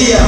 alegría.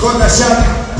J.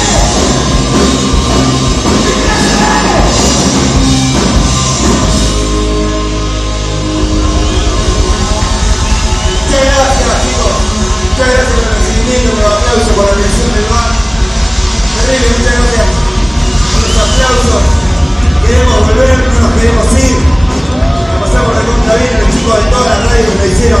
hicieron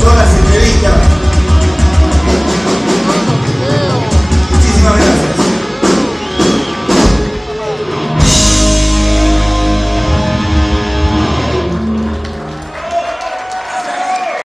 todas las entrevistas.